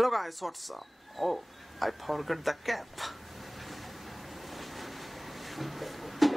Hello guys, what's up? Oh, I forgot the cap.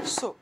So,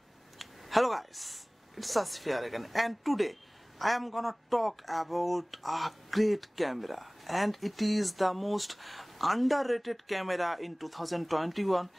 hello guys, it's Asif here again and today I am gonna talk about a great camera and it is the most underrated camera in 2021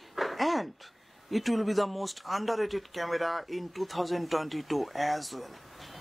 and it will be the most underrated camera in 2022 as well.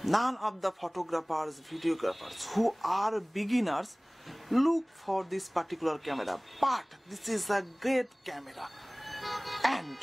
None of the photographers, videographers who are beginners look for this particular camera. But this is a great camera. And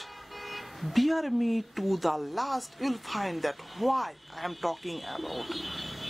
bear me to the last you'll find that why I am talking about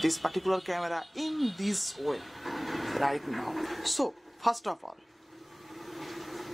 this particular camera in this way right now. So first of all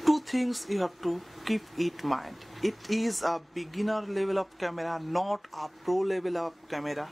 two things you have to keep it mind. It is a beginner level of camera not a pro level of camera.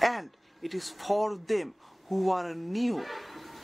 And it is for them who are new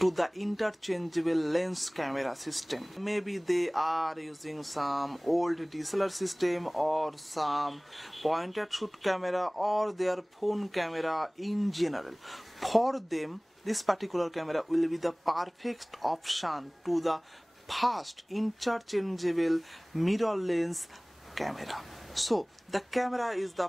to the interchangeable lens camera system. Maybe they are using some old DSLR system or some point and shoot camera or their phone camera in general. For them, this particular camera will be the perfect option to the fast interchangeable mirrorless camera. So the camera is the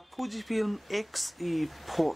Fujifilm X-E4.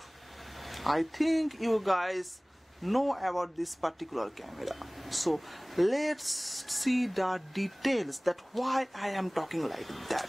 I think you guys know about this particular camera. So let's see the details that why I am talking like that.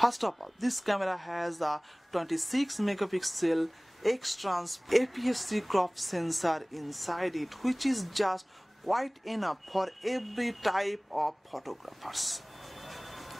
First of all this camera has a 26 megapixel X-trans APS-C crop sensor inside it which is just quite enough for every type of photographers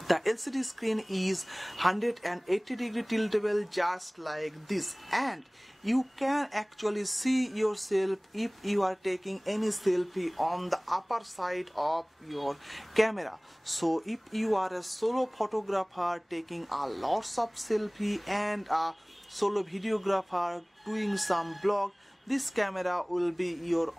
the LCD screen is 180 degree tiltable just like this. And you can actually see yourself if you are taking any selfie on the upper side of your camera. So if you are a solo photographer taking a lots of selfie and a solo videographer doing some blog this camera will be your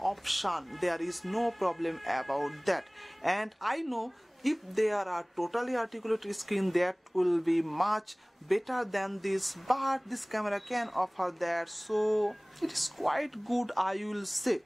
option. There is no problem about that. And i know if there are totally articulate screen that will be much better than this but this camera can offer that so it is quite good I will say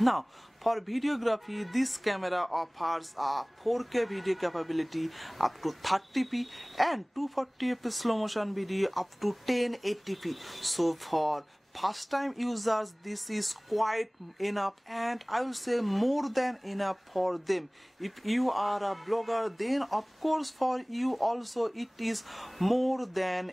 now for videography this camera offers a 4K video capability up to 30p and 240p slow motion video up to 1080p so for first time users this is quite enough and I will say more than enough for them. If you are a blogger then of course for you also it is more than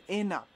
enough.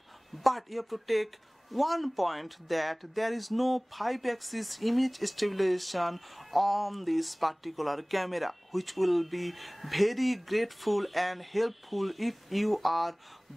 But you have to take one point that there is no 5 axis image stabilization on this particular camera which will be very grateful and helpful if you are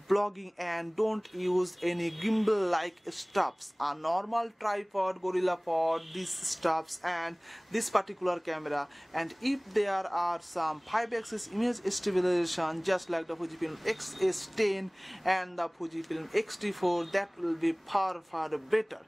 blogging and don't use any gimbal like stuffs. A normal tripod gorilla pod these stuffs and this particular camera. And if there are some 5 axis image stabilization just like the Fujifilm X-S10 and the Fujifilm X-T4 that will be far far better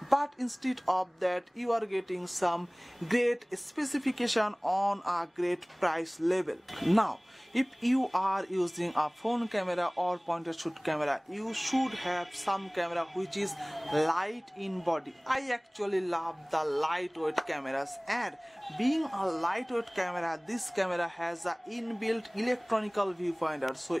but instead of that you are getting some great specification on a great price level. Now if you are using a phone camera or point and shoot camera you should have some camera which is light in body. I actually love the lightweight cameras and being a lightweight camera this camera has a inbuilt electronical viewfinder. So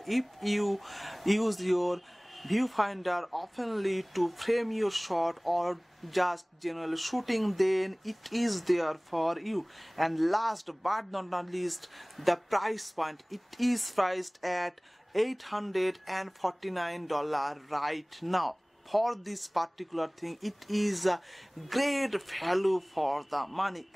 if you use your viewfinder oftenly to frame your shot or just general shooting then it is there for you. And last but not least the price point. It is priced at 849 dollar right now for this particular thing it is a great value for the money.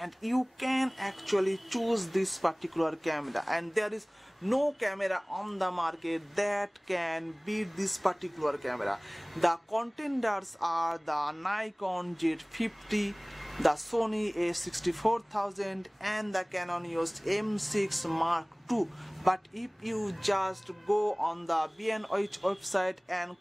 And you can actually choose this particular camera. And there is no camera on the market that can beat this particular camera. The contenders are the Nikon Z50 the Sony a6400 and the Canon EOS M6 Mark II but if you just go on the B&H website and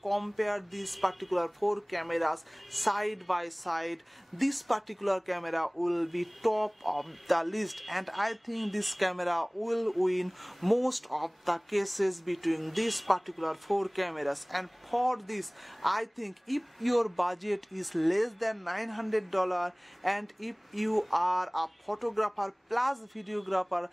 compare these particular four cameras side by side this particular camera will be top of the list. And I think this camera will win most of the cases between these particular four cameras. And for this I think if your budget is less than $900 and if you are a photographer plus videographer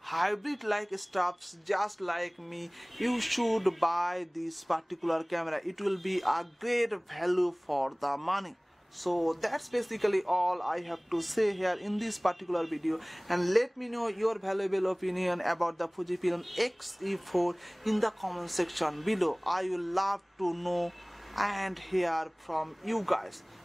hybrid like stuffs just like me you should buy this particular camera. It will be a great value for the money. So that's basically all i have to say here in this particular video. And let me know your valuable opinion about the fujifilm X-E4 in the comment section below. I will love to know and hear from you guys.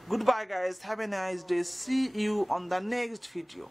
Goodbye guys. Have a nice day. See you on the next video